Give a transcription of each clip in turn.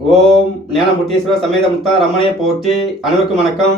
ஓம் ஞானமுத்தீஸ்வர சமேத முத்தா ரமணையை போற்றி அனைவருக்கும் வணக்கம்.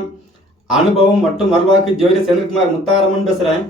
அனுபவம் மற்றும் மறுவாக்கு ஜோதிட செந்தில்குமார் முத்தாரமன் பேசுகிறேன்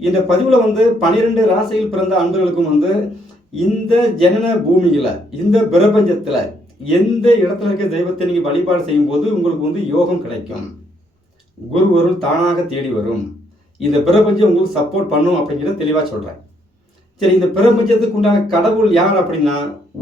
இந்த பதிவில் வந்து பன்னிரெண்டு ராசியில் பிறந்த அன்பர்களுக்கும் வந்து இந்த ஜனன பூமியில் இந்த பிரபஞ்சத்தில் எந்த இடத்துல இருக்க தெய்வத்தை நீங்கள் வழிபாடு செய்யும்போது உங்களுக்கு வந்து யோகம் கிடைக்கும். குரு ஒரு தானாக தேடி வரும். இந்த பிரபஞ்சம் உங்களுக்கு சப்போர்ட் பண்ணும் அப்படிங்கிறத தெளிவாக சொல்கிறேன் சரி இந்த பிரபஞ்சத்துக்கு உண்டான கடவுள் யார் அப்படின்னா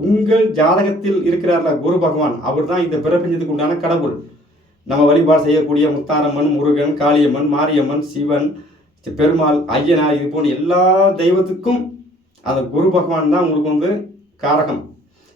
உங்கள் ஜாதகத்தில் இருக்கிறார்ல குரு பகவான். அவர் தான் இந்த பிரபஞ்சத்துக்கு உண்டான கடவுள். நம்ம வழிபாடு செய்யக்கூடிய முத்தாரம்மன் முருகன் காளியம்மன் மாரியம்மன் சிவன் பெருமாள் ஐயனார் இது போன்ற எல்லா தெய்வத்துக்கும் அந்த குரு பகவான் தான் உங்களுக்கு வந்து காரகம்.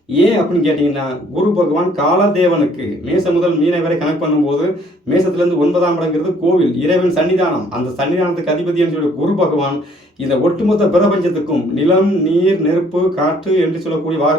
ஏன் அப்படின்னு கேட்டிங்கன்னா குரு பகவான் காலதேவனுக்கு மேசம் முதல் மீனை வரை கணக்கு பண்ணும்போது மேசத்துலேருந்து ஒன்பதாம் இடங்கிறது கோவில் இறைவன் சன்னிதானம். அந்த சன்னிதானத்துக்கு அதிபதினு சொல்லி குரு பகவான். இந்த ஒட்டுமொத்த பிரபஞ்சத்துக்கும் நிலம் நீர் நெருப்பு காற்று என்று சொல்லக்கூடிய வா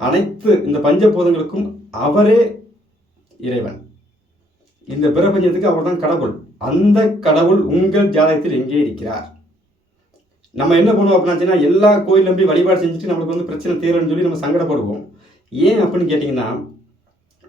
அனைத்து இந்த பஞ்சபூதங்களுக்கும் அவரே இறைவன். இந்த பிரபஞ்சத்துக்கு அவர் தான் கடவுள். அந்த கடவுள் உங்கள் ஜாதகத்தில் எங்கே இருக்கிறார்? நம்ம என்ன பண்ணுவோம் அப்படின்னா எல்லா கோயிலும் போய் வழிபாடு செஞ்சுட்டு நம்மளுக்கு வந்து பிரச்சனை தீரன்னு சொல்லி நம்ம சங்கடப்படுவோம். ஏன் அப்படின்னு கேட்டிங்கன்னா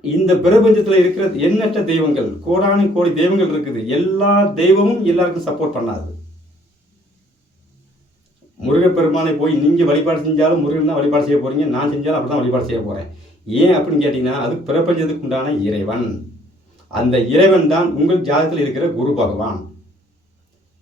இந்த பிரபஞ்சத்தில் இருக்கிற எண்ணற்ற தெய்வங்கள் கோடானு கோடி தெய்வங்கள் இருக்குது. எல்லா தெய்வமும் எல்லாருக்கும் சப்போர்ட் பண்ணாது. முருகப்பெருமானை போய் நீங்கள் வழிபாடு செஞ்சாலும் முருகன் தான் வழிபாடு செய்ய போகிறீங்க நான் செஞ்சாலும் அப்படி தான் வழிபாடு செய்ய போகிறேன் ஏன் அப்படின்னு கேட்டிங்கன்னா அது பிரபஞ்சத்துக்கு உண்டான இறைவன். அந்த இறைவன் தான் உங்கள் ஜாதகத்தில் இருக்கிற குரு பகவான்.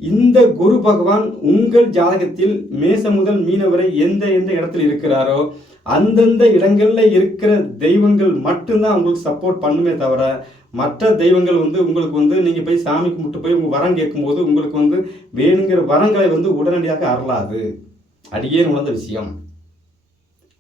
இந்த குரு பகவான் உங்கள் ஜாதகத்தில் மேச முதல் மீன வரை எந்த எந்த இடத்துல இருக்கிறாரோ அந்தந்த இடங்களில் இருக்கிற தெய்வங்கள் மட்டும்தான் உங்களுக்கு சப்போர்ட் பண்ணுமே தவிர மற்ற தெய்வங்கள் வந்து உங்களுக்கு வந்து நீங்கள் போய் சாமி கும்பிட்டு போய் உங்கள் வரம் கேட்கும்போது உங்களுக்கு வந்து வேணுங்கிற வரங்களை வந்து உடனடியாக அறலாது அடியே உணர்ந்த விஷயம்?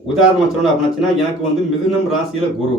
உதாரணம் சொல்லணும் அப்படின்னாச்சுன்னா எனக்கு வந்து மிதுனம் ராசியில் குரு.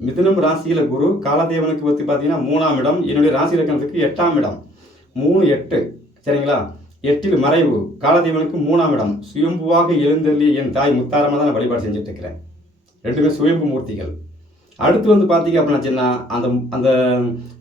மிதுனம் ராசியில் குரு காலதேவனுக்கு பற்றி பார்த்தீங்கன்னா மூணாம் இடம் என்னுடைய ராசி இலக்கணத்துக்கு எட்டாம் இடம். மூணு எட்டு. சரிங்களா? எட்டில் மறைவு. காலதீவனுக்கு மூணாம் இடம். சுயம்புவாக எழுந்தருளிய என் தாய் முத்தாரமாக தான் நான் வழிபாடு செஞ்சுட்டு இருக்கிறேன் ரெண்டுமே சுயம்பு மூர்த்திகள். அடுத்து வந்து பார்த்தீங்க அப்படின்னாச்சுன்னா அந்த அந்த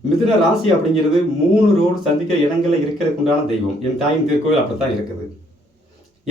மிதுன ராசி அப்படிங்கிறது மூணு ரோடு சந்திக்கிற இடங்களில் இருக்கிறதுக்கு உண்டான தெய்வம். என் தாயின் திருக்கோயில் அப்படி தான் இருக்குது.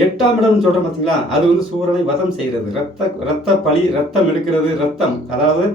எட்டாம் இடம்னு சொல்கிறோம் பார்த்தீங்களா அது வந்து சூரனை வதம் செய்கிறது. ரத்த ரத்த பழி ரத்தம் எடுக்கிறது ரத்தம். அதாவது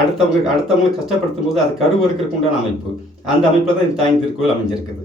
அடுத்தவங்க அடுத்தவங்களுக்கு கஷ்டப்படுத்தும் போது அது கருவறுக்கிறதுக்கு உண்டான அமைப்பு. அந்த அமைப்பில் தான் இந்த தாயின் திருக்கோயில் அமைஞ்சிருக்குது.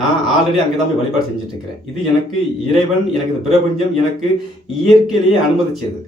நான் ஆல்ரெடி அங்கே தான் போய் வழிபாடு செஞ்சுட்டு இருக்கிறேன் இது எனக்கு இறைவன் எனக்கு இந்த பிரபஞ்சம் எனக்கு இயற்கையிலேயே அனுமதிச்சது.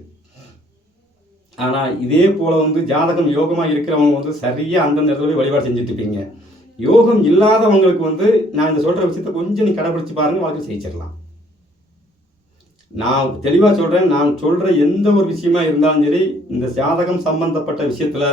ஆனால் இதே போல் வந்து ஜாதகம் யோகமாக இருக்கிறவங்க வந்து சரியாக அந்தந்த இடத்துல போய் வழிபாடு செஞ்சுட்ருப்பீங்க யோகம் இல்லாதவங்களுக்கு வந்து நான் இந்த சொல்கிற விஷயத்தை கொஞ்சம் நீ கடைபிடிச்சி பாருங்கள் வாழ்க்கை ஜெயிச்சிடலாம் நான் தெளிவாக சொல்கிறேன் நான் சொல்கிற எந்த ஒரு விஷயமா இருந்தாலும் சரி இந்த ஜாதகம் சம்பந்தப்பட்ட விஷயத்தில்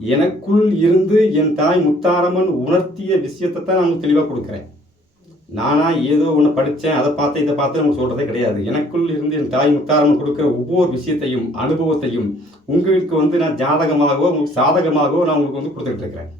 எனக்குள் இருந்து என் தாய் முத்தாரம்மன் உணர்த்திய விஷயத்தை தான் நான் தெளிவாக கொடுக்குறேன். நானாக ஏதோ ஒன்று படித்தேன் அதை பார்த்து இதை பார்த்து நம்ம சொல்கிறதே கிடையாது. எனக்குள் இருந்து என் தாய் முத்தாரம்மன் கொடுக்குற ஒவ்வொரு விஷயத்தையும் அனுபவத்தையும் உங்களுக்கு வந்து நான் ஜாதகமாகவோ உங்களுக்கு சாதகமாகவோ நான் உங்களுக்கு வந்து கொடுத்துக்கிட்டு இருக்கிறேன்.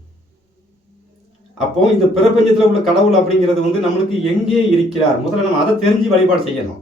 அப்போ இந்த பிரபஞ்சத்தில் உள்ள கடவுள் அப்படிங்கிறது வந்து நம்மளுக்கு எங்கே இருக்கிறார்? முதல்ல நம்ம அதை தெரிஞ்சு வழிபாடு செய்யணும்.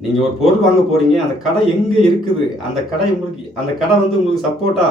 நீங்கள் ஒரு பொருள் வாங்க போகிறீங்க அந்த கடை எங்கே இருக்குது? அந்த கடை உங்களுக்கு அந்த கடை வந்து உங்களுக்கு சப்போர்ட்டா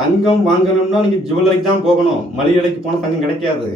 தங்கம் வாங்கணும்னா நீங்கள் ஜுவல்லரிக்கு தான் போகணும். மளிகை கடைக்கு போனால் தங்கம் கிடைக்காது.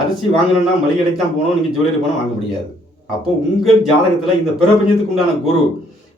அரிசி வாங்கணும்னா மளிகை கடைக்கு தான் போகணும். நீங்கள் ஜுவல்லரி போனால் வாங்க முடியாது. அப்போ உங்கள் ஜாதகத்தில் இந்த பிரபஞ்சத்துக்கு உண்டான குரு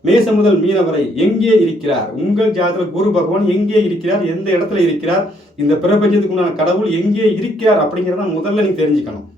மேச முதல் மீன வரை எங்கே இருக்கிறார்? உங்கள் ஜாதகத்தில் குரு பகவான் எங்கே இருக்கிறார்? எந்த இடத்துல இருக்கிறார்? இந்த பிரபஞ்சத்துக்கு உண்டான கடவுள் எங்கே இருக்கிறார் அப்படிங்கிறத முதல்ல நீங்கள் தெரிஞ்சுக்கணும்.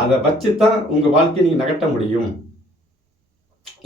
அதை வச்சு தான் உங்கள் வாழ்க்கையை நீங்கள் நகட்ட முடியும்.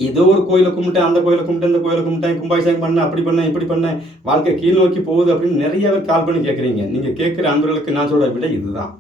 ஏதோ ஒரு கோயிலை கும்பிட்டேன் அந்த கோயிலை கும்பிட்டேன் இந்த கோயிலை கும்பிட்டேன் கும்பாபிஷேகம் பண்ணேன் அப்படி பண்ணேன் இப்படி பண்ணேன். வாழ்க்கை கீழ் நோக்கி போகுது அப்படின்னு நிறைய பேர் கால் பண்ணி கேட்குறீங்க நீங்கள் கேட்குற அன்பர்களுக்கு நான் சொல்கிற விட இதுதான்.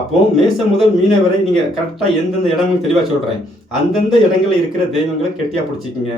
அப்போ மேசம் முதல் மீன வரை நீங்கள் கரெக்டாக எந்தெந்த இடங்களும் தெளிவாக சொல்கிறேன் அந்தந்த இடங்களில் இருக்கிற தெய்வங்களை கெட்டியாக பிடிச்சிக்கிங்க.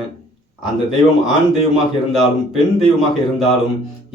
அந்த தெய்வம் ஆண் தெய்வமாக இருந்தாலும் பெண் தெய்வமாக இருந்தாலும்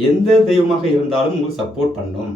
எந்த தெய்வமாக இருந்தாலும் உங்களுக்கு சப்போர்ட் பண்ணும்.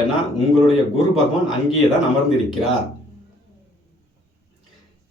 ஏன்னா உங்களுடைய குரு பகவான் அங்கேயே தான் அமர்ந்திருக்கிறார்.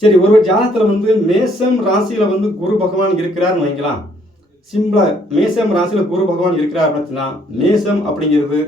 சரி ஒரு ஜாதகத்தில் வந்து மேசம் ராசியில் வந்து குரு பகவான் இருக்கிறார்னு வைங்களா சிம்பிளா மேசம் ராசியில் குரு பகவான் இருக்கிறார் அப்படின்னா மேசம் அப்படிங்கிறது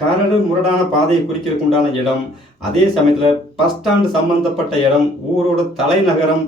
கரடு முரடான பாதையை குறிக்கிறதுக்கு உண்டான இடம். அதே சமயத்தில் பஸ் ஸ்டாண்டு சம்பந்தப்பட்ட இடம் ஊரோட தலைநகரம்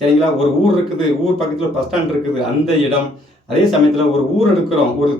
சரிங்களா? ஒரு ஊர் இருக்குது ஊர் பக்கத்தில் பஸ் ஸ்டாண்ட் இருக்குது அந்த இடம். அதே சமயத்தில் ஒரு ஊர் எடுக்கிறோம் ஒரு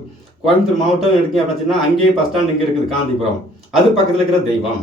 கோயம்புத்தூர் மாவட்டம் எடுக்கீங்க அப்படின்னா அங்கேயே பஸ் ஸ்டாண்ட் இங்கே இருக்குது காந்திபுரம். அது பக்கத்தில் இருக்கிற தெய்வம்.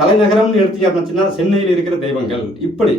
தலைநகரம்னு எடுத்தீங்க அப்படின்னா சென்னையில் இருக்கிற தெய்வங்கள். இப்படி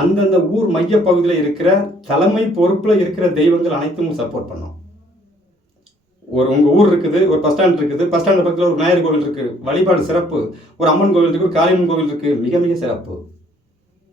அந்தந்த ஊர் மையப்பகுதியில் இருக்கிற தலைமை பொறுப்பில் இருக்கிற தெய்வங்கள் அனைத்தும் சப்போர்ட் பண்ணும். ஒரு உங்கள் ஊர் இருக்குது ஒரு பஸ் ஸ்டாண்ட் இருக்குது பஸ் ஸ்டாண்ட் பக்கத்தில் ஒரு விநாயகர் கோவில் இருக்குது வழிபாடு சிறப்பு ஒரு அம்மன் கோவில் இருக்குது ஒரு காளியம்மன் கோவில் இருக்குது மிக மிக சிறப்பு.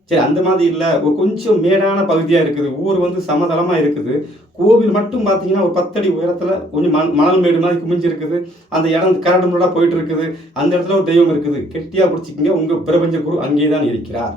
சரி அந்த மாதிரி இல்லை. கொஞ்சம் மேடான பகுதியாக இருக்குது. ஊர் வந்து சமதளமாக இருக்குது. கோவில் மட்டும் பார்த்தீங்கன்னா ஒரு பத்தடி உயரத்தில் கொஞ்சம் மண் மணல் மேடு மாதிரி குமிஞ்சிருக்குது. அந்த இடம் கரடு முரடாக போயிட்டு இருக்குது அந்த இடத்துல ஒரு தெய்வம் இருக்குது. கெட்டியாக பிடிச்சிக்கிங்க. உங்கள் பிரபஞ்ச குரு அங்கே தான் இருக்கிறார்.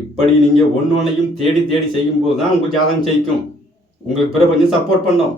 இப்படி நீங்கள் ஒன்று ஒன்றையும் தேடி தேடி செய்யும்போது தான் உங்கள் ஜாதகம் ஜெயிக்கும். உங்களுக்கு பிரபஞ்சம் சப்போர்ட் பண்ணோம்.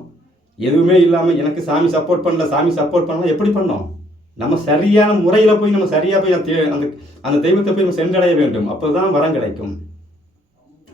எதுவுமே இல்லாமல் எனக்கு சாமி சப்போர்ட் பண்ணல சாமி சப்போர்ட் பண்ணலாம் எப்படி பண்ணோம்? நம்ம சரியான முறையில் போய் நம்ம சரியாக போய் அந்த தே- அந்த அந்த தெய்வத்தை போய் நம்ம சென்றடைய வேண்டும். அப்போ தான் வரம் கிடைக்கும்.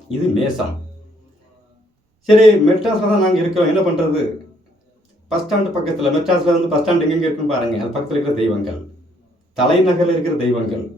இது மேசம். சரி மெட்ராஸில் தான் நாங்கள் இருக்கிறோம். என்ன பண்ணுறது பஸ் ஸ்டாண்டு பக்கத்தில் மெட்ராஸில் வந்து பஸ் ஸ்டாண்டு எங்கெங்கே இருக்குன்னு பாருங்கள் அது பக்கத்தில் இருக்கிற தெய்வங்கள். தலைநகரில் இருக்கிற தெய்வங்கள்.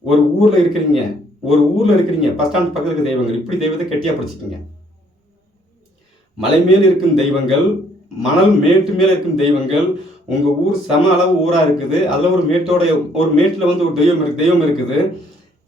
ஒரு ஊரில் இருக்கிறீங்க. ஒரு ஊரில் இருக்கிறீங்க. பஸ் ஸ்டாண்ட் பக்கத்தில் இருக்கிற தெய்வங்கள். இப்படி தெய்வத்தை கெட்டியாக பிடிச்சிக்கிங்க மலை மேல் இருக்கும் தெய்வங்கள் மணல் மேட்டு மேலே இருக்கும் தெய்வங்கள் உங்கள் ஊர் சம அளவு ஊராக இருக்குது. அதில் ஒரு மேட்டோடைய ஒரு மேட்டில் வந்து ஒரு தெய்வம் இருக்கு தெய்வம் இருக்குது.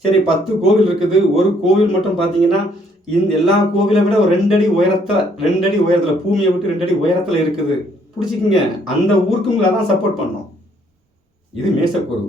சரி பத்து கோவில் இருக்குது. ஒரு கோவில் மட்டும் பார்த்தீங்கன்னா இந்த எல்லா கோவிலை விட ஒரு ரெண்டடி உயரத்தில் ரெண்டடி உயரத்தில் பூமியை விட்டு ரெண்டடி உயரத்தில் இருக்குது. பிடிச்சிக்கிங்க. அந்த ஊருக்கு உங்களை தான் சப்போர்ட் பண்ணோம் இது மேசக்குரு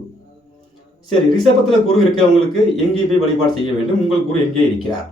சரி ரிஷபத்தில் குரு இருக்கிறவங்களுக்கு எங்கே போய் வழிபாடு செய்ய வேண்டும்? உங்கள் குரு எங்கே இருக்கிறார்?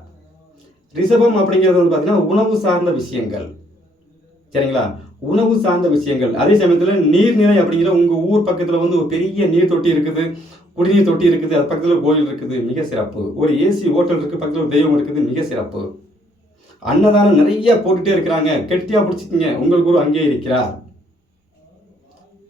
ரிஷபம் அப்படிங்கிறது வந்து பார்த்தீங்கன்னா உணவு சார்ந்த விஷயங்கள். சரிங்களா? உணவு சார்ந்த விஷயங்கள். அதே சமயத்தில் நீர்நிலை அப்படிங்கிற உங்கள் ஊர் பக்கத்தில் வந்து ஒரு பெரிய நீர் தொட்டி இருக்குது. குடிநீர் தொட்டி இருக்குது. அது பக்கத்தில் கோயில் இருக்குது. மிக சிறப்பு. ஒரு ஏசி ஹோட்டல் இருக்குது பக்கத்தில் ஒரு தெய்வம் இருக்குது. மிக சிறப்பு. அன்னதானம் நிறைய போட்டுகிட்டே இருக்கிறாங்க. கெட்டியாக பிடிச்சிக்கிங்க. உங்கள் குரு அங்கே இருக்கிறார்.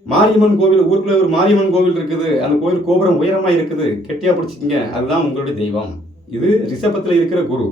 மாரியம்மன் கோவில் ஊருக்குள்ளே ஒரு மாரியம்மன் கோவில் இருக்குது. அந்த கோவில் கோபுரம் உயரமாக இருக்குது. கெட்டியாக பிடிச்சிக்கிங்க. அதுதான் உங்களுடைய தெய்வம். இது ரிஷபத்தில் இருக்கிற குரு.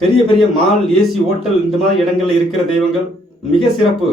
பெரிய பெரிய மால் ஏசி ஹோட்டல் இந்த மாதிரி இடங்களில் இருக்கிற தெய்வங்கள் மிக சிறப்பு.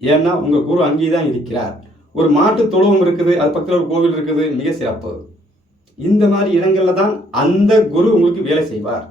ஏன்னா உங்கள் குரு அங்கே தான் இருக்கிறார். ஒரு மாட்டு தொழுவம் இருக்குது அது பக்கத்தில் ஒரு கோவில் இருக்குது மிக சிறப்பு. இந்த மாதிரி இடங்களில் தான் அந்த குரு உங்களுக்கு வேலை செய்வார்.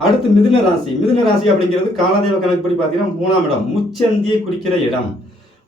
அடுத்து மிதுன ராசி. மிதுன ராசி அப்படிங்கிறது காலதேவ கணக்குப்படி பார்த்தீங்கன்னா மூணாம் இடம். முச்சந்தியை குறிக்கிற இடம்.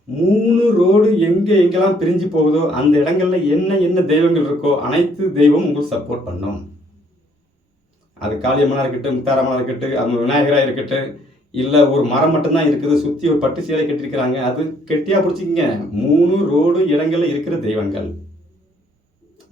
மூணு ரோடு எங்கே எங்கெல்லாம் பிரிஞ்சு போகுதோ அந்த இடங்கள்ல என்ன என்ன தெய்வங்கள் இருக்கோ அனைத்து தெய்வம் உங்களுக்கு சப்போர்ட் பண்ணும். அது காளியம்மனாக இருக்கட்டும் முத்தாரம்மனாக இருக்கட்டும் அது விநாயகராக இருக்கட்டும் இல்லை ஒரு மரம் மட்டும்தான் இருக்குது சுற்றி ஒரு பட்டு சேலை கட்டியிருக்கிறாங்க அது கெட்டியாக பிடிச்சிக்கிங்க. மூணு ரோடு இடங்களில் இருக்கிற தெய்வங்கள்.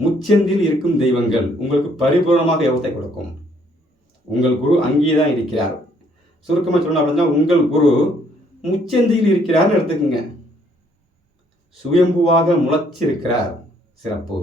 முச்சந்தில் இருக்கும் தெய்வங்கள் உங்களுக்கு பரிபூர்ணமாக யோகத்தை கொடுக்கும். உங்கள் குரு அங்கே தான் இருக்கிறார். சுருக்கமாக சொல்லணும் அப்படின்னா உங்கள் குரு முச்சந்தியில் இருக்கிறார்னு எடுத்துக்கோங்க. சுயம்புவாக முளைச்சிருக்கிறார் சிறப்பு.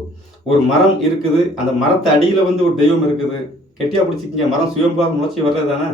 ஒரு மரம் இருக்குது அந்த மரத்தை அடியில் வந்து ஒரு தெய்வம் இருக்குது. கெட்டியாக பிடிச்சிக்கிங்க. மரம் சுயம்பாக முளைச்சி வர்றது தானே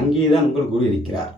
அங்கேயே தான் உங்கள் குரு இருக்கிறார்.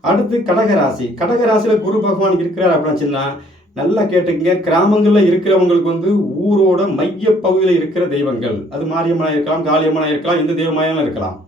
அடுத்து கடகராசி. கடகராசியில் குரு பகவான் இருக்கிறார் அப்படின்னு சொன்னால் நல்லா கேட்டுக்கங்க. கிராமங்களில் இருக்கிறவங்களுக்கு வந்து ஊரோட மைய பகுதியில் இருக்கிற தெய்வங்கள். அது மாரியம்மனாக இருக்கலாம் காளியம்மனாக இருக்கலாம் எந்த தெய்வமாயாலும் இருக்கலாம்.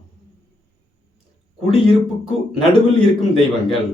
குடியிருப்புக்கு நடுவில் இருக்கும் தெய்வங்கள்.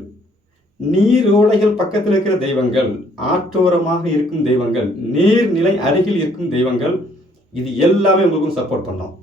நீரோடைகள் பக்கத்தில் இருக்கிற தெய்வங்கள். ஆற்றோரமாக இருக்கும் தெய்வங்கள். நீர்நிலை அருகில் இருக்கும் தெய்வங்கள். இது எல்லாமே உங்களுக்கும் சப்போர்ட் பண்ணோம்.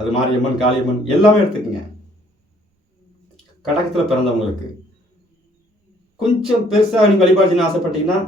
அது மாரியம்மன் காளியம்மன் எல்லாமே எடுத்துக்கோங்க. கடகத்தில் பிறந்தவங்களுக்கு. கொஞ்சம் பெருசாக நீங்கள் வழிபாடு ஆசைப்பட்டீங்கன்னா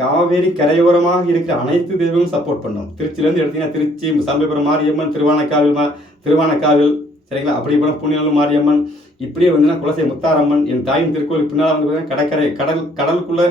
காவேரி கரையோரமாக இருக்கிற அனைத்து தெய்வங்களும் சப்போர்ட் பண்ணோம். திருச்சியிலேருந்து எடுத்தீங்கன்னா திருச்சி சமயபுரம் மாரியம்மன் திருவானக்காவில் மா திருவானக்காவில் சரிங்களா? அப்படி போனால் புண்ணியலும் மாரியம்மன் இப்படியே வந்துன்னா குலசை முத்தாரம்மன் என் தாயின் திருக்கோயில் பின்னால் வந்து பார்த்தீங்கன்னா கடற்கரை கடல் கடலுக்குள்ளே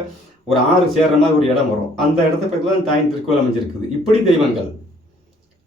ஒரு ஆறு சேர்ற மாதிரி ஒரு இடம் வரும். அந்த இடத்த பக்கத்தில் தான் தாயின் திருக்கோயில் அமைஞ்சிருக்குது. இப்படி தெய்வங்கள்.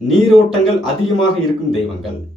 நீரோட்டங்கள் அதிகமாக இருக்கும் தெய்வங்கள்.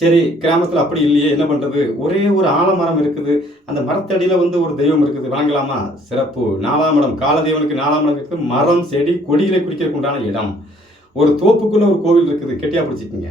சரி கிராமத்தில் அப்படி இல்லையே என்ன பண்ணுறது ஒரே ஒரு ஆலமரம் இருக்குது. அந்த மரத்தடியில் வந்து ஒரு தெய்வம் இருக்குது. வணங்கலாமா சிறப்பு. நாலாம் இடம். காலதெய்வனுக்கு நாலாம் இடம் இருக்குது. மரம் செடி கொடிகளை குடிக்கிறதுக்கு உண்டான இடம். ஒரு தோப்புக்குள்ளே ஒரு கோவில் இருக்குது. கெட்டியாக பிடிச்சிருக்கீங்க.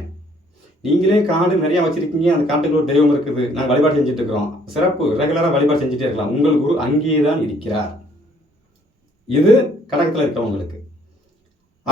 நீங்களே காடு நிறையா வச்சுருக்கீங்க. அந்த காட்டுக்குள்ள ஒரு தெய்வம் இருக்குது. நாங்கள் வழிபாடு செஞ்சுட்டு இருக்கிறோம். சிறப்பு. ரெகுலராக வழிபாடு செஞ்சுட்டே இருக்கலாம். உங்கள் குரு அங்கேயே தான் இருக்கிறார். இது கடகத்தில் இருக்கிறவங்களுக்கு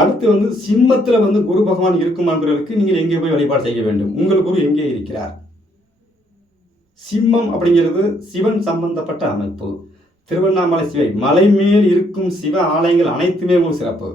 அடுத்து வந்து சிம்மத்தில் வந்து குரு பகவான் இருக்கும் அன்பர்களுக்கு நீங்கள் எங்கே போய் வழிபாடு செய்ய வேண்டும்? உங்கள் குரு எங்கே இருக்கிறார்? சிம்மம் அப்படிங்கிறது சிவன் சம்பந்தப்பட்ட அமைப்பு. திருவண்ணாமலை சிவை மலை மேல் இருக்கும் சிவ ஆலயங்கள் அனைத்துமே ஒரு சிறப்பு.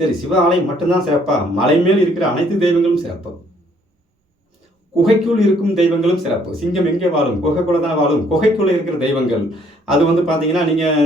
சரி சிவ ஆலயம் மட்டும்தான் சிறப்பா? மலை மேல் இருக்கிற அனைத்து தெய்வங்களும் சிறப்பு. குகைக்குள் இருக்கும் தெய்வங்களும் சிறப்பு. சிங்கம் எங்கே வாழும்? குகைக்குள்ள தான் வாழும்? குகைக்குள்ளே இருக்கிற தெய்வங்கள். அது வந்து பார்த்தீங்கன்னா நீங்கள்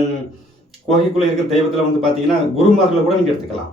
கோகைக்குள்ளே இருக்கிற தெய்வத்தில் வந்து பார்த்தீங்கன்னா குருமார்களை கூட நீங்கள் எடுத்துக்கலாம்.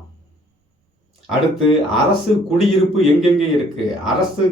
அடுத்து அரசு குடியிருப்பு எங்கெங்கே இருக்குது அரசு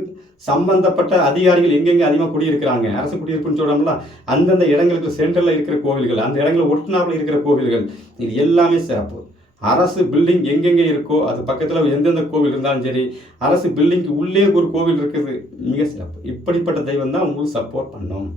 சம்பந்தப்பட்ட அதிகாரிகள் எங்கெங்கே அதிகமாக குடியிருக்கிறாங்க? அரசு குடியிருப்புன்னு சொல்கிறோம்ல அந்தந்த இடங்களுக்கு சென்டரில் இருக்கிற கோவில்கள் அந்த இடங்களில் ஒட்டுநாப்பில் இருக்கிற கோவில்கள் இது எல்லாமே சிறப்பு. அரசு பில்டிங் எங்கெங்கே இருக்கோ அது பக்கத்தில் எந்தெந்த கோவில் இருந்தாலும் சரி அரசு பில்டிங்க்கு உள்ளே ஒரு கோவில் இருக்குது மிக சிறப்பு. இப்படிப்பட்ட தெய்வம் தான் உங்களுக்கு சப்போர்ட் பண்ணும்.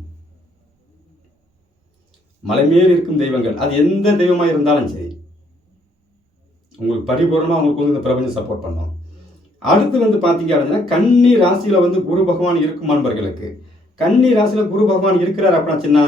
மலைமேல் இருக்கும் தெய்வங்கள். அது எந்த தெய்வமாக இருந்தாலும் சரி உங்களுக்கு பரிபூர்ணமாக உங்களுக்கு வந்து இந்த பிரபஞ்சம் சப்போர்ட் பண்ணோம். அடுத்து வந்து பார்த்தீங்க அப்படின்னா கன்னி ராசியில் வந்து குரு பகவான் இருக்கும் அன்பர்களுக்கு. கன்னி ராசியில் குரு பகவான் இருக்கிறார் அப்படின்னாச்சுன்னா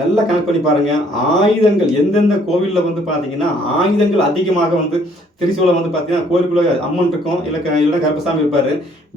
நல்லா கணக்கு பண்ணி பாருங்க. ஆயுதங்கள் எந்தெந்த கோவிலில் வந்து பார்த்தீங்கன்னா ஆயுதங்கள் அதிகமாக வந்து திரிசூலம் வந்து பார்த்தீங்கன்னா கோயிலுக்குள்ள அம்மன் இருக்கும் இல்லை க இல்லை கருப்பசாமி இருப்பார்.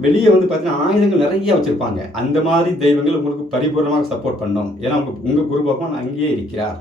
வெளியே வந்து பார்த்தீங்கன்னா ஆயுதங்கள் நிறைய வச்சுருப்பாங்க. அந்த மாதிரி தெய்வங்கள் உங்களுக்கு பரிபூர்ணமாக சப்போர்ட் பண்ணும். ஏன்னா உங்கள் உங்கள் குரு பகவான் அங்கேயே இருக்கிறார்.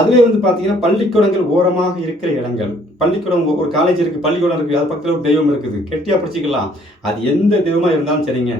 அதுவே வந்து பார்த்தீங்கன்னா பள்ளிக்கூடங்கள் ஓரமாக இருக்கிற இடங்கள். பள்ளிக்கூடம் ஒரு காலேஜ் இருக்குது பள்ளிக்கூடம் இருக்குது அது பக்கத்தில் ஒரு தெய்வம் இருக்குது. கெட்டியாக பிடிச்சிக்கலாம். அது எந்த தெய்வமாக இருந்தாலும் சரிங்க.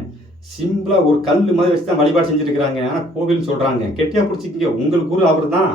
சிம்பிளாக ஒரு கல் மாதிரி வச்சு தான் வழிபாடு செஞ்சுருக்கிறாங்க. ஆனால் கோவில்னு சொல்கிறாங்க கெட்டியாக பிடிச்சிக்கிங்க. உங்கள் குரு அவர் தான்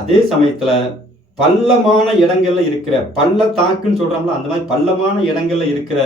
அதே சமயத்தில் பள்ளமான இடங்கள்ல இருக்கிற பள்ளத்தாக்குன்னு சொல்கிறோம்ல அந்த மாதிரி பள்ளமான இடங்கள்ல இருக்கிற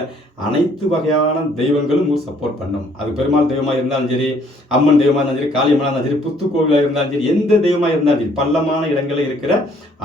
அனைத்து வகையான தெய்வங்களும் உங்களுக்கு சப்போர்ட் பண்ணும். அது பெருமாள் தெய்வமாக இருந்தாலும் சரி அம்மன் தெய்வமாக இருந்தாலும் சரி காளியம்மனாக இருந்தாலும் சரி புத்து கோவிலாக இருந்தாலும் சரி எந்த தெய்வமாக இருந்தாலும் சரி பள்ளமான இடங்களில் இருக்கிற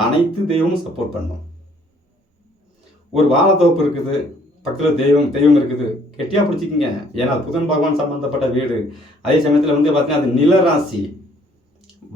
அனைத்து தெய்வமும் சப்போர்ட் பண்ணும். ஒரு வாழைத்தோப்பு இருக்குது. பக்கத்தில் தெய்வம் தெய்வம் இருக்குது. கெட்டியாக பிடிச்சிக்கிங்க. ஏன்னா புதன் பகவான் சம்மந்தப்பட்ட வீடு. அதே சமயத்தில் வந்து பார்த்தீங்கன்னா அது நிலராசி.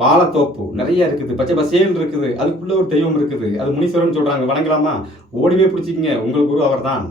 வாழைத்தோப்பு நிறைய இருக்குது. பச்சை பசேல் இருக்குது. அதுக்குள்ளே ஒரு தெய்வம் இருக்குது. அது முனீஸ்வரன் சொல்கிறாங்க வணங்கலாமா? ஓடிவே பிடிச்சிக்கிங்க. உங்கள் குரு அவர்தான்.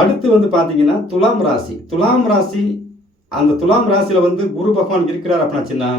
அடுத்து வந்து பார்த்தீங்கன்னா துலாம் ராசி. துலாம் ராசி அந்த துலாம் ராசியில் வந்து குரு பகவான் இருக்கிறார் அப்படின்னாச்சுன்னா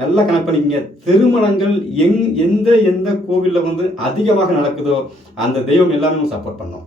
நல்லா கணக்கு பண்ணிக்கங்க. திருமணங்கள் எங் எந்த எந்த கோவிலில் வந்து அதிகமாக நடக்குதோ அந்த தெய்வம் எல்லாமே சப்போர்ட் பண்ணோம்.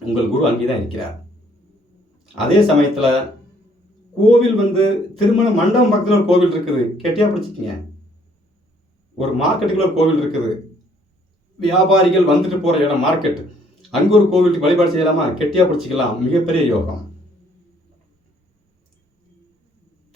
உங்கள் குரு அங்கே தான் இருக்கிறார். அதே சமயத்தில் கோவில் வந்து திருமண மண்டபம் பக்கத்தில் ஒரு கோவில் இருக்குது. கெட்டியாக பிடிச்சிக்கிங்க. ஒரு மார்க்கெட்டுக்குள்ள ஒரு கோவில் இருக்குது. வியாபாரிகள் வந்துட்டு போகிற இடம் மார்க்கெட் அங்கே ஒரு கோவிலுக்கு வழிபாடு செய்யலாமா? கெட்டியாக பிடிச்சிக்கலாம். மிகப்பெரிய யோகம்.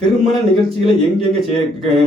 திருமண நிகழ்ச்சிகளை எங்கெங்கே செய்ய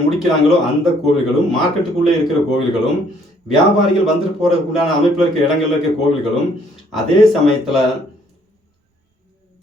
முடிக்கிறாங்களோ அந்த கோவில்களும் மார்க்கெட்டுக்குள்ளே இருக்கிற கோவில்களும் வியாபாரிகள் வந்துட்டு போகிறதுக்குண்டான அமைப்பில் இருக்கிற இடங்களில் இருக்கிற கோவில்களும் அதே சமயத்தில்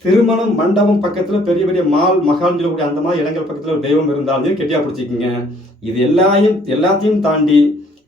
திருமணம் மண்டபம் பக்கத்தில் பெரிய பெரிய மால் மகால் சொல்லக்கூடிய அந்த மாதிரி இடங்கள் பக்கத்தில் ஒரு தெய்வம் இருந்தாலும் கெட்டியாக பிடிச்சிக்கிங்க. இது எல்லாத்தையும் எல்லாத்தையும் தாண்டி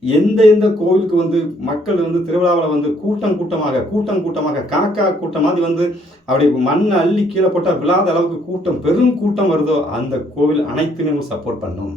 எந்த எந்த கோவிலுக்கு வந்து மக்கள் வந்து திருவிழாவில் வந்து கூட்டம் கூட்டமாக கூட்டம் கூட்டமாக காக்கா கூட்டம் மாதிரி வந்து அப்படி மண்ணை அள்ளி கீழே போட்டால் விழாத அளவுக்கு கூட்டம் பெரும் கூட்டம் வருதோ அந்த கோவில் அனைத்துமே உங்களுக்கு சப்போர்ட் பண்ணும்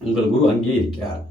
உங்கள் குரு அங்கேயே இருக்கிறார்.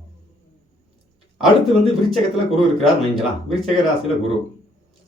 அடுத்து வந்து விருச்சகத்தில் குரு இருக்கிறார் வைங்கலாம் விருச்சக ராசியில் குரு.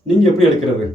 நீங்கள் எப்படி எடுக்கிறது?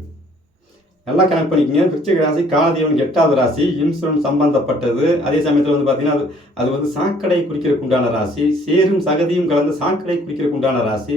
நல்லா கனெக்ட் பண்ணிக்கோங்க. விருச்சிக ராசி காலதேவன் எட்டாவது ராசி இன்சூரன்ஸ் சம்பந்தப்பட்டது. அதே சமயத்தில் வந்து பார்த்தீங்கன்னா அது அது வந்து சாக்கடை குடிக்கிறதுக்கு உண்டான ராசி சேரும் சகதியும் கலந்து சாக்கடை குடிக்கிறதுக்கு உண்டான ராசி.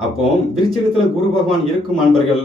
அப்போ விருச்சிகத்தில் குரு பகவான் இருக்கும் அன்பர்கள்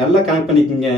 நல்லா கனெக்ட் பண்ணிக்கோங்க.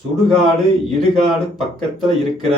சுடுகாடு இடுகாடு பக்கத்தில் இருக்கிற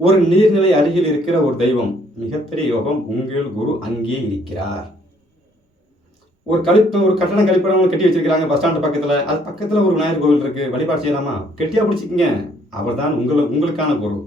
ஒரு நீர்நிலை அருகில் இருக்கிற ஒரு தெய்வம். மிகப்பெரிய யோகம் உங்கள் குரு அங்கே இருக்கிறார். ஒரு கழிப்பு ஒரு கட்டண கழிப்பிடம் கட்டி வச்சிருக்கிறாங்க பஸ் ஸ்டாண்டு பக்கத்தில். அது பக்கத்தில் ஒரு விநாயகர் கோவில் இருக்குது வழிபாடு செய்யலாமா? கெட்டியாக பிடிச்சிக்கிங்க. அவர் தான் உங்களை உங்களுக்கான பொருள்.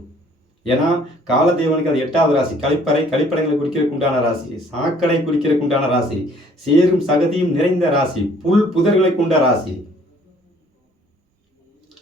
ஏன்னா காலதேவனுக்கு அது எட்டாவது ராசி. கழிப்பறை கழிப்படங்களை குறிக்கிறதுக்கு உண்டான ராசி. சாக்கடை குறிக்கிறதுக்கு உண்டான ராசி. சேரும் சகதியும் நிறைந்த ராசி. புல் புதர்களை கொண்ட ராசி.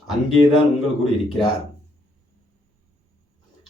அங்கேதான் உங்கள் குரு இருக்கிறார்.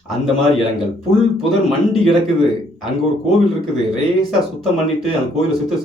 அந்த மாதிரி இடங்கள். புல் புதர் மண்டி கிடக்குது. அங்கே ஒரு கோவில் இருக்குது. ரேஸாக சுத்தம் பண்ணிட்டு அந்த கோவிலை சுத்த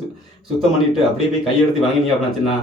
சுத்தம் பண்ணிட்டு அப்படியே போய் கையெடுத்து வாங்கினீங்க அப்படின்னாச்சுன்னா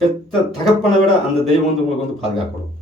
பெத்த தகப்பனை விட அந்த தெய்வம் வந்து உங்களுக்கு வந்து பாதுகாக்கணும்.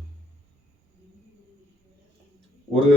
ஒரு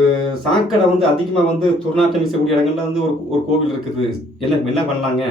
சாக்கடை வந்து அதிகமாக வந்து துர்நாட்டம் வீசக்கூடிய இடங்கள்ல வந்து ஒரு ஒரு கோவில் இருக்குது. என்ன என்ன பண்ணலாங்க?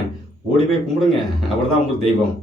ஓடி போய் கும்பிடுங்க. அவர் தான் உங்களுக்கு தெய்வம்.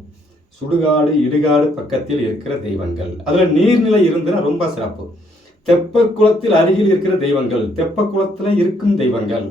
சுடுகாடு இடுகாடு பக்கத்தில் இருக்கிற தெய்வங்கள். அதில் நீர்நிலை இருந்துன்னா ரொம்ப சிறப்பு. தெப்ப குளத்தில் அருகில் இருக்கிற தெய்வங்கள் தெப்ப குளத்தில் இருக்கும் தெய்வங்கள்.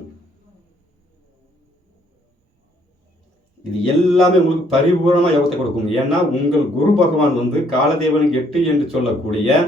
இது எல்லாமே உங்களுக்கு பரிபூர்ணமாக யோகத்தை கொடுக்கும். ஏன்னா உங்கள் குரு பகவான் வந்து காலதேவனுக்கு எட்டு என்று சொல்லக்கூடிய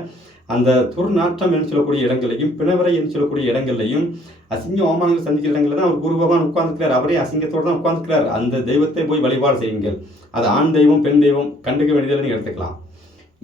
அந்த துர்நாற்றம் என்று சொல்லக்கூடிய இடங்களையும் பிணவரை என்று சொல்லக்கூடிய இடங்களையும் அசிங்க அவமானங்கள் சந்திக்கிற இடங்களில் தான் அவர் குரு பகவான் உட்கார்ந்துக்கிறார் அவரே அசிங்கத்தோடு தான் உட்கார்ந்துக்கிறார் அந்த தெய்வத்தை போய் வழிபாடு செய்யுங்கள். அது ஆண் தெய்வம் பெண் தெய்வம் கண்டுக்க வேண்டியதில் நீங்கள் எடுத்துக்கலாம்.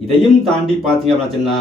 இதையும் தாண்டி பார்த்தீங்க அப்படின்னா சின்ன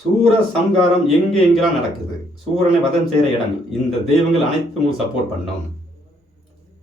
சூர சம்காரம் எங்கே எங்கெல்லாம் நடக்குது? சூரனை வதம் செய்கிற இடங்கள். இந்த தெய்வங்கள் அனைத்தும் உங்களுக்கு சப்போர்ட் பண்ணும்.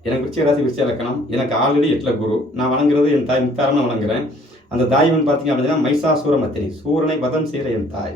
எனக்கு விருச்சிகராசி விருச்சிக இலக்கணம் எனக்கு ஆல்ரெடி எட்டில் குரு. நான் வணங்குறது என் தாய் முத்தாரம் நான் வணங்குறேன். அந்த தாய்வன் பார்த்தீங்க அப்படின்னா மைசாசூர மத்தினி. சூரனை வதம் செய்கிற என் தாய்.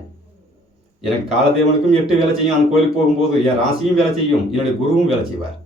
எனக்கு காலதேவனுக்கும் எட்டு வேலை செய்யும். அந்த கோயிலுக்கு போகும்போது என் ராசியும் வேலை செய்யும். என்னுடைய குருவும் வேலை செய்வார்.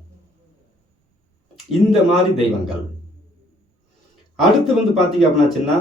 இந்த மாதிரி தெய்வங்கள். அடுத்து வந்து பார்த்தீங்க அப்படின்னாச்சுன்னா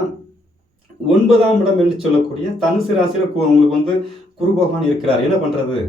ஒன்பதாம் இடம் என்று சொல்லக்கூடிய தனுசு ராசியில் உங்களுக்கு வந்து குரு பகவான் இருக்கிறார். என்ன பண்ணுறது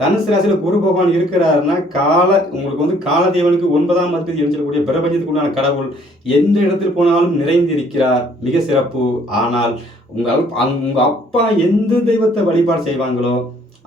தனுசு ராசியில் குரு பகவான் இருக்கிறாருன்னா கால உங்களுக்கு வந்து காலதேவனுக்கு ஒன்பதாம் அதிபதி என்று சொல்லக்கூடிய பிரபஞ்சத்துக்கு உண்டான கடவுள் எந்த இடத்தில் போனாலும் நிறைந்து இருக்கிறார் மிக சிறப்பு. ஆனால் உங்கள் உங்கள் அப்பா எந்த தெய்வத்தை வழிபாடு செய்வாங்களோ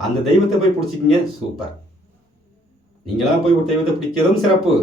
அந்த தெய்வத்தை போய் பிடிச்சிக்கிங்க. சூப்பர். நீங்களாம் போய் ஒரு தெய்வத்தை பிடிக்கிறதும் சிறப்பு.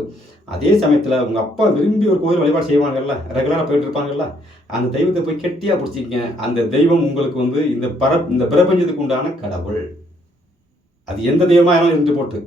அதே சமயத்தில் உங்கள் அப்பா விரும்பி ஒரு கோயில் வழிபாடு செய்வாங்கல்ல ரெகுலராக போயிட்டு இருப்பாங்கல்ல அந்த தெய்வத்தை போய் கெட்டியாக பிடிச்சிக்கங்க. அந்த தெய்வம் உங்களுக்கு வந்து இந்த பர இந்த பிரபஞ்சத்துக்கு உண்டான கடவுள். அது எந்த தெய்வமாக இருந்தாலும் இருந்து போட்டு.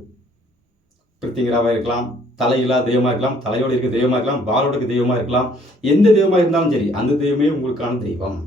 பிரித்திங்கராவாக இருக்கலாம் தலையில்லா தெய்வமாக இருக்கலாம் தலையோடு இருக்க தெய்வமாக இருக்கலாம் பாலோட இருக்க தெய்வமாக இருக்கலாம் எந்த தெய்வமாக இருந்தாலும் சரி அந்த தெய்வமே உங்களுக்கான தெய்வம்.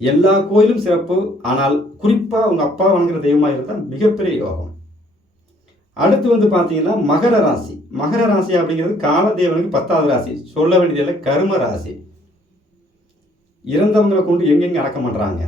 எல்லா கோயிலும் சிறப்பு ஆனால் குறிப்பாக உங்கள் அப்பா வணங்குற தெய்வமாக இருந்தால் மிகப்பெரிய யோகம். அடுத்து வந்து பார்த்தீங்கன்னா மகர ராசி. மகர ராசி அப்படிங்கிறது காலதேவனுக்கு பத்தாவது ராசி. சொல்ல வேண்டியதில்லை கரும ராசி. இறந்தவங்களை கொண்டு எங்கெங்கே அடக்கம் பண்ணுறாங்க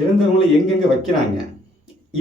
இறந்தவங்களை எங்கெங்கே வைக்கிறாங்க?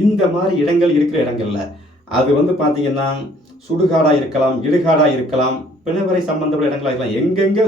இந்த மாதிரி இடங்கள் இருக்கிற இடங்களில். அது வந்து பார்த்தீங்கன்னா சுடுகாடாக இருக்கலாம் இடுகாடாக இருக்கலாம் பிணவரை சம்பந்தப்பட்ட இடங்களாக இருக்கலாம். எங்கெங்கே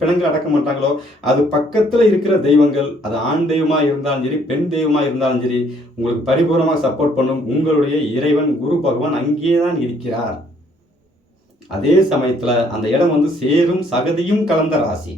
பிணங்கள் அடக்க மாட்டாங்களோ? அது பக்கத்தில் இருக்கிற தெய்வங்கள் அது ஆண் தெய்வமாக இருந்தாலும் சரி பெண் தெய்வமாக இருந்தாலும் சரி உங்களுக்கு பரிபூர்ணமாக சப்போர்ட் பண்ணும் உங்களுடைய இறைவன் குரு பகவான் அங்கேயே தான் இருக்கிறார். அதே சமயத்தில் அந்த இடம் வந்து சேரும் சகதியும் கலந்த ராசி.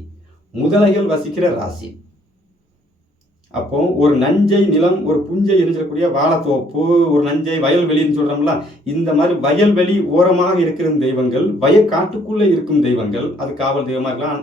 முதலைகள் வசிக்கிற ராசி. அப்போ ஒரு நஞ்சை நிலம் ஒரு புஞ்சை எரிஞ்சக்கூடிய வாழைத்தோப்பு ஒரு நஞ்சை வயல்வெளின்னு சொல்கிறோம்ல இந்த மாதிரி வயல்வெளி ஓரமாக இருக்கிற தெய்வங்கள் வயக்காட்டுக்குள்ளே இருக்கும் தெய்வங்கள் அது காவல் தெய்வமாக இருக்கலாம்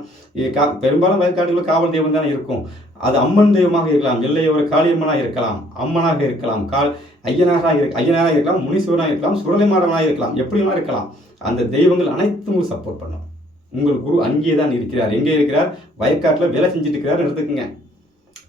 கா பெரும்பாலும் வயக்காட்டுக்குள்ள காவல் தெய்வம் தானே இருக்கும். அது அம்மன் தெய்வமாக இருக்கலாம் எல்லையோர காளியம்மனாக இருக்கலாம் அம்மனாக இருக்கலாம் கால் ஐயனாராக இரு ஐயனாராக இருக்கலாம் முனீஸ்வரனாக இருக்கலாம் சுரலைமாடனாக இருக்கலாம் எப்படியுமா இருக்கலாம் அந்த தெய்வங்கள் அனைத்தும் சப்போர்ட் பண்ணும். உங்கள் குரு அங்கே தான் இருக்கிறார். எங்கே இருக்கிறார்? வயக்காட்டில் வேலை செஞ்சுட்டு இருக்கிறார் எடுத்துக்கங்க.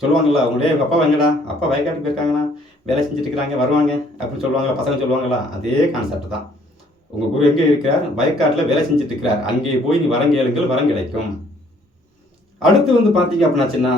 சொல்லுவாங்களா உங்களுடைய எங்கள் அப்பா எங்கடா அப்பா வயக்காட்டு போயிருக்காங்கண்ணா வேலை செஞ்சுட்டு இருக்கிறாங்க வருவாங்க அப்படின்னு சொல்லுவாங்களா பசங்க சொல்லுவாங்களா அதே கான்செப்ட் தான். உங்கள் குரு எங்கே இருக்கிறார்? வயக்காட்டில் வேலை செஞ்சுட்டு இருக்கிறார் அங்கே போய் நீ வரம் கேளுங்கள் வரம் கிடைக்கும். அடுத்து வந்து பார்த்தீங்க அப்படின்னாச்சுன்னா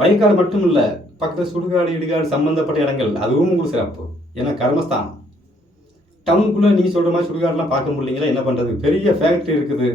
வயக்காடு மட்டும் இல்லை பக்கத்தில் சுடுகாடு இடுகாடு சம்மந்தப்பட்ட இடங்கள் அதுவும் உங்களுக்கு சிறப்பு. ஏன்னா கர்மஸ்தானம். டவுனுக்குள்ளே நீங்கள் சொல்கிற மாதிரி சுடுகாடுலாம் பார்க்க முடியலைங்களா? என்ன பண்ணுறது பெரிய ஃபேக்ட்ரி இருக்குது.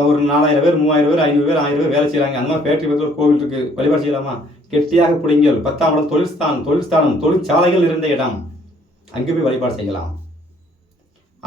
ஒரு நாலாயிரம் பேர் மூவாயிரம் பேர் ஐநூறு பேர் ஆயிரம் பேர் வேலை செய்கிறாங்க அந்த மாதிரி ஃபேக்ட்ரி பக்கத்தில் கோவில் இருக்குது வழிபாடு செய்யலாமா? கெட்டியாக பிடிங்கள். பத்தாம் இடம் தொழில்ஸ்தானம் தொழில்ஸ்தானம் தொழிற்சாலைகள் இருந்த இடம். அங்கே போய் வழிபாடு செய்யலாம்.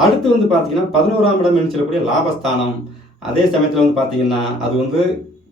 அடுத்து வந்து பார்த்தீங்கன்னா பதினோராம் இடம் என்று சொல்லக்கூடிய லாபஸ்தானம். அதே சமயத்தில் வந்து பார்த்தீங்கன்னா அது வந்து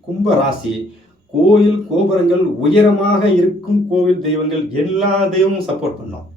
கும்ப ராசி. கோயில் கோபுரங்கள் உயரமாக இருக்கும் கோவில் தெய்வங்கள் எல்லா தெய்வமும் சப்போர்ட் பண்ணும்.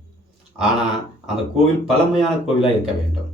ஆனால் அந்த கோவில் பழமையான கோவிலாக இருக்க வேண்டும்.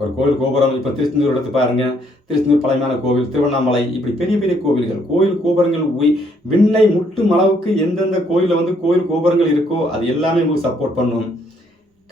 ஒரு கோவில் கோபுரம் இப்போ திருச்செந்தூர் எடுத்து பாருங்கள் திருச்செந்தூர் பழமையான கோவில் திருவண்ணாமலை இப்படி பெரிய பெரிய கோவில்கள். கோயில் கோபுரங்கள் உய் விண்ணை முட்டும் அளவுக்கு எந்தெந்த கோயிலில் வந்து கோயில் கோபுரங்கள் இருக்கோ அது எல்லாமே உங்களுக்கு சப்போர்ட் பண்ணும்.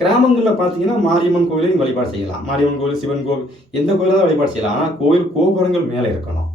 கிராமங்களில் பார்த்தீங்கன்னா மாரியம்மன் கோயிலை நீங்கள் வழிபாடு செய்யலாம். மாரியம்மன் கோவில் சிவன் கோவில் எந்த கோயிலாக வழிபாடு செய்யலாம். ஆனால் கோயில் கோபுரங்கள் மேலே இருக்கணும்.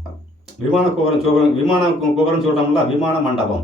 விமான கோபுரம் சோபுரம் விமான கோபுரம் சொல்கிறோம்ல விமான மண்டபம்.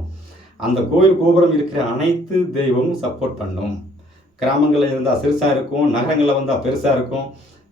அந்த கோயில் கோபுரம் இருக்கிற அனைத்து தெய்வமும் சப்போர்ட் பண்ணும். கிராமங்களில் இருந்தால் சிறுசாக இருக்கும் நகரங்களில் வந்தால் பெருசாக இருக்கும்.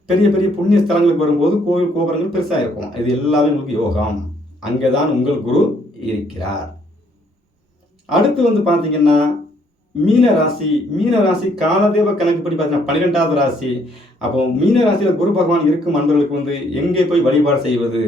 பெரிய பெரிய புண்ணிய ஸ்தலங்களுக்கு வரும்போது கோயில் கோபுரங்கள் பெருசாக இருக்கும். இது எல்லாமே உங்களுக்கு யோகம். அங்கே தான் உங்கள் குரு இருக்கிறார். அடுத்து வந்து பார்த்தீங்கன்னா மீன ராசி. மீன ராசி காலதேவ கணக்குப்படி பார்த்தீங்கன்னா பன்னிரெண்டாவது ராசி. அப்போ மீன ராசியில் குரு பகவான் இருக்கும் அன்பர்களுக்கு வந்து எங்கே போய் வழிபாடு செய்வது?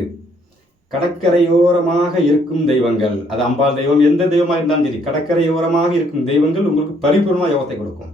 கடற்கரையோரமாக இருக்கும் தெய்வங்கள். அது அம்பாள் தெய்வம் எந்த தெய்வமாக இருந்தாலும் சரி கடற்கரையோரமாக இருக்கும் தெய்வங்கள் உங்களுக்கு பரிபூர்ணமாக யோகத்தை கொடுக்கும்.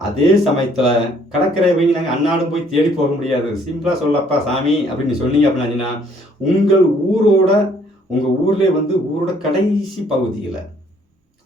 அதே சமயத்தில் கடற்கரை போய் நாங்கள் அன்னாடும் போய் தேடி போக முடியாது. சிம்பிளாக சொல்லப்பா சாமி அப்படின்னு சொன்னீங்க அப்படின்னா உங்கள் ஊரோட உங்கள் ஊர்லேயே வந்து ஊரோட கடைசி பகுதியில்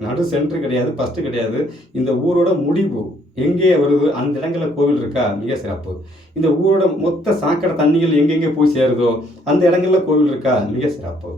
நடு சென்ட்ரு கிடையாது ஃபஸ்ட்டு கிடையாது இந்த ஊரோட முடிவு எங்கே வருது அந்த இடங்களில் கோவில் இருக்கா மிக சிறப்பு. இந்த ஊரோட மொத்த சாக்கடை தண்ணிகள் எங்கெங்கே போய் சேருதோ அந்த இடங்களில் கோவில் இருக்கா மிக சிறப்பு.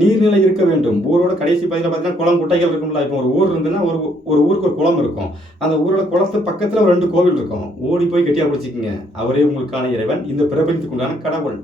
நீர்நிலை இருக்க வேண்டும். ஊரோட கடைசி பகுதியில் பார்த்தீங்கன்னா குளம் குட்டைகள் இருக்கும்ல. இப்போ ஒரு ஊர் இருந்துன்னா ஒரு ஒரு ஊருக்கு ஒரு குளம் இருக்கும். அந்த ஊரோட குளத்து பக்கத்தில் ஒரு ரெண்டு கோவில் இருக்கும். ஓடி போய் கெட்டியா பிடிச்சிக்கிங்க. அவரே உங்களுக்கான இறைவன். இந்த பிரபஞ்சத்துக்கு உண்டான கடவுள்.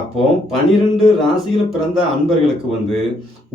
அப்போ பனிரெண்டு ராசியில் பிறந்த அன்பர்களுக்கு வந்து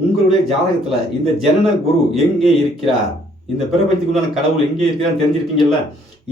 உங்களுடைய ஜாதகத்தில் இந்த ஜனன குரு எங்கே இருக்கிறார்? இந்த பிரபஞ்சத்துக்கு உண்டான கடவுள் எங்கே இருக்கிறான்னு தெரிஞ்சிருக்கீங்கல்ல?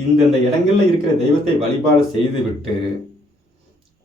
இந்தந்த இடங்கள்ல இருக்கிற தெய்வத்தை வழிபாடு செய்துவிட்டு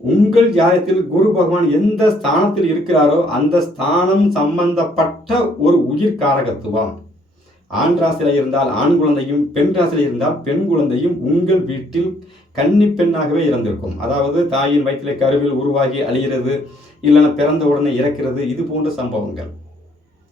உங்கள் ஜாதகத்தில் குரு பகவான் எந்த ஸ்தானத்தில் இருக்கிறாரோ அந்த ஸ்தானம் சம்பந்தப்பட்ட ஒரு உயிர் காரகத்துவம். ஆண் ராசியில் இருந்தால் ஆண் குழந்தையும் பெண் ராசியில் இருந்தால் பெண் குழந்தையும் உங்கள் வீட்டில் கன்னி பெண்ணாகவே இறந்திருக்கும் அதாவது தாயின் வயிற்றிலே கருவில் உருவாகி அழிகிறது இல்லைன்னா பிறந்த உடனே இறக்கிறது இது போன்ற சம்பவங்கள்.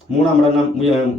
மூணாம் இடம்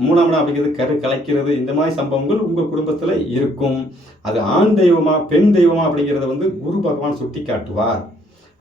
மூணாம் இடம் அப்படிங்கிறது கரு கலைக்கிறது இந்த மாதிரி சம்பவங்கள் உங்கள் குடும்பத்தில் இருக்கும். அது ஆண் தெய்வமா பெண் தெய்வமா அப்படிங்கிறத வந்து குரு பகவான் சுட்டி காட்டுவார்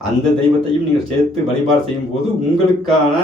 அந்த தெய்வத்தையும் நீங்கள் சேர்த்து வழிபாடு செய்யும் போது உங்களுக்கான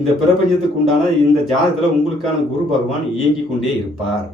இந்த பிரபஞ்சத்துக்கு உண்டான இந்த ஜாதகத்தில் உங்களுக்கான குரு பகவான் இயங்கி கொண்டே இருப்பார்.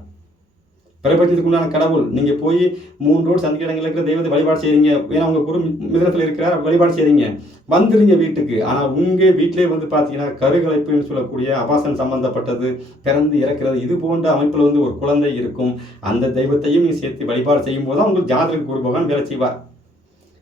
பிரபஞ்சத்துக்கு உண்டான கடவுள். நீங்கள் போய் மூணு ரோடு சந்திக்க இடங்களில் இருக்கிற தெய்வத்தை வழிபாடு செய்றீங்க. ஏன்னா உங்கள் குரு மிதனத்தில் இருக்கிறார் வழிபாடு செய்றீங்க. வந்துடுங்க வீட்டுக்கு. ஆனால் உங்கள் வீட்டிலே வந்து பார்த்தீங்கன்னா கருகலைப்புன்னு சொல்லக்கூடிய அபாசன் சம்பந்தப்பட்டது பிறந்து இறக்கிறது இது போன்ற அமைப்பில் வந்து ஒரு குழந்தை இருக்கும். அந்த தெய்வத்தையும் நீங்கள் சேர்த்து வழிபாடு செய்யும் போது தான் உங்களுக்கு ஜாதக குரு பகவான் வேலை செய்வார்.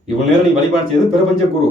இவ்வளவு நேரம் நீ வழிபாடு செய்தது பிரபஞ்ச குரு.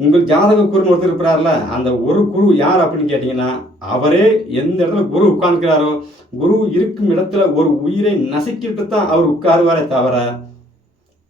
உங்கள் ஜாதக குருன்னு ஒருத்தர் இருக்கிறார்ல அந்த ஒரு குரு யார் அப்படின்னு கேட்டிங்கன்னா அவரே எந்த இடத்துல குரு உட்கார்ந்துக்கிறாரோ குரு இருக்கும் இடத்துல ஒரு உயிரை நசுக்கிட்டு தான் அவர் உட்காருவாரே தவிர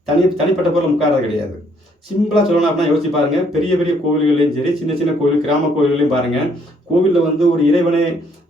தனி தனிப்பட்ட பொருள் உட்கார்றது கிடையாது. சிம்பிளாக சொல்லணும் அப்படின்னா யோசிச்சு பாருங்கள் பெரிய பெரிய கோவில்கள்லையும் சரி சின்ன சின்ன கோவில் கிராம கோவில்களையும் பாருங்கள் கோவிலில் வந்து ஒரு இறைவனே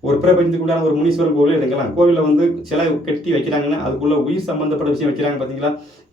ஒரு பிரபஞ்சத்துக்குள்ளான ஒரு முனீஸ்வரன் கோவில் எடுக்கலாம் கோவிலில் வந்து சிலை கட்டி வைக்கிறாங்கன்னா அதுக்குள்ளே உயிர் சம்மந்தப்பட்ட விஷயம் வைக்கிறாங்க பார்த்தீங்களா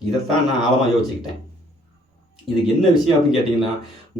இதைத்தான் நான் ஆழமாக யோசிச்சுக்கிட்டேன். இதுக்கு என்ன விஷயம் அப்படின்னு கேட்டிங்கன்னா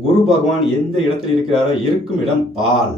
குரு பகவான் எந்த இடத்துல இருக்கிறாரோ இருக்கும் இடம் பால்.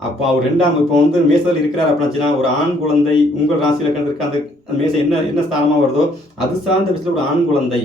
அப்போ அவர் ரெண்டாம் இப்போ வந்து மேசையில் இருக்கிறார் அப்படின்னாச்சுன்னா ஒரு ஆண் குழந்தை உங்கள் ராசியில் கண்டிருக்க அந்த அந்த மேசை என்ன என்ன ஸ்தானமாக வருதோ அது சார்ந்த விஷயத்தில் ஒரு ஆண் குழந்தை.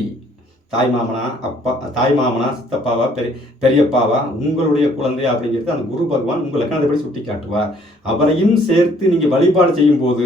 தாய் மாமனா அப்பா தாய் மாமனா சித்தப்பாவா பெரிய பெரியப்பாவா உங்களுடைய குழந்தை அப்படிங்கிறது அந்த குரு பகவான் உங்கள் லக்கணத்தைப்படி சுட்டி காட்டுவார் அவரையும் சேர்த்து நீங்கள் வழிபாடு செய்யும் போது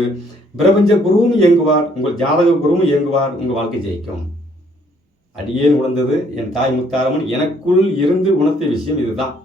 பிரபஞ்ச குருவும் இயங்குவார் உங்கள் ஜாதக குருவும் இயங்குவார் உங்கள் வாழ்க்கை ஜெயிக்கும். அடியேன் உணர்ந்தது? என் தாய் முத்தாரம்மன் எனக்குள் இருந்து உணர்த்திய விஷயம் இதுதான்.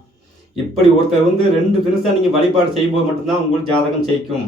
இப்படி ஒருத்தர் வந்து ரெண்டு தினசா நீங்கள் வழிபாடு செய்யும்போது மட்டும்தான் உங்களுக்கு ஜாதகம் ஜெயிக்கும்.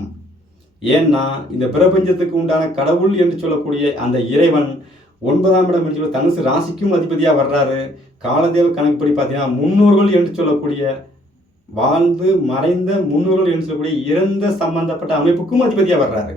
ஏன்னா இந்த பிரபஞ்சத்துக்கு உண்டான கடவுள் என்று சொல்லக்கூடிய அந்த இறைவன் ஒன்பதாம் இடம் என்று சொல்ல தனுசு ராசிக்கும் அதிபதியாக வர்றாரு. காலதேவ கணக்குப்படி பார்த்தீங்கன்னா முன்னோர்கள் என்று சொல்லக்கூடிய வாழ்ந்து மறைந்த முன்னோர்கள் என்று சொல்லக்கூடிய இறந்த சம்பந்தப்பட்ட அமைப்புக்கும் அதிபதியாக வர்றாரு.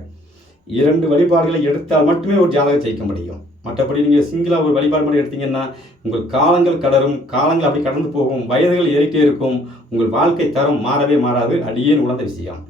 இரண்டு வழிபாடுகளை எடுத்தால் மட்டுமே ஒரு ஜாதகம் ஜெயிக்க முடியும். மற்றபடி நீங்கள் சிங்கிளாக ஒரு வழிபாடு மாதிரி எடுத்தீங்கன்னா உங்கள் காலங்கள் கடரும் காலங்கள் அப்படி கடந்து போகும் வயதுகள் ஏறிட்டே இருக்கும் உங்கள் வாழ்க்கை தரம் மாறவே மாறாது அடியேன் உணர்ந்த விஷயம்.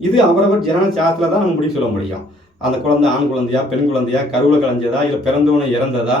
இது அவரவர் ஜனன சாஸ்திரத்தில் தான் நம்ம முடிவு சொல்ல முடியும். அந்த குழந்தை ஆண் குழந்தையா பெண் குழந்தையா கருவில் கலைஞ்சதா இல்லை பிறந்தவனை இறந்ததா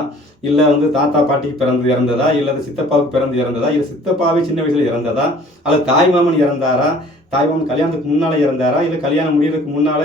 இல்லை வந்து தாத்தா பாட்டிக்கு பிறந்து இறந்ததா இல்லை அது சித்தப்பாவுக்கு பிறந்து இறந்ததா இல்லை சித்தப்பாவே சின்ன வயசில் இறந்ததா அல்லது தாய்மாமன் இறந்தாரா தாய்மாமன் கல்யாணத்துக்கு முன்னால் இறந்தாரா இல்லை கல்யாணம் முடியறதுக்கு முன்னால்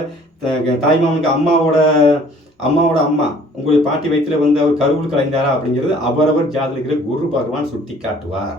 தாய்மாமனுக்கு அம்மாவோட அம்மாவோட அம்மா உங்களுடைய பாட்டி வயிற்றில் வந்து அவர் கருவில் கலைந்தாரா அப்படிங்கிறது அவரவர் ஜாதகிற குரு பகவான் சுட்டி காட்டுவார்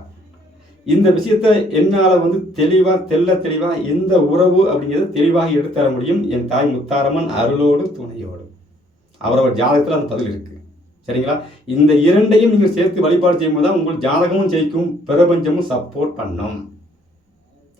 இந்த விஷயத்தை என்னால் வந்து தெளிவாக தெள்ள தெளிவாக எந்த உறவு அப்படிங்கிறத தெளிவாக எடுத்தர முடியும் என் தாய் முத்தாரம்மன் அருளோடு துணையோடு அவரவர் ஜாதகத்தில் அந்த பதில் இருக்குது சரிங்களா? இந்த இரண்டையும் நீங்கள் சேர்த்து வழிபாடு செய்யும்போது தான் உங்கள் ஜாதகமும் ஜெயிக்கும் பிரபஞ்சமும் சப்போர்ட் பண்ணும்.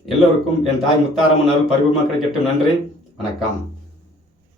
எல்லோருக்கும் என் தாய் முத்தாரம்மன் அருள் பரிபூர்ணமாக கிடைக்கட்டும். நன்றி. வணக்கம்.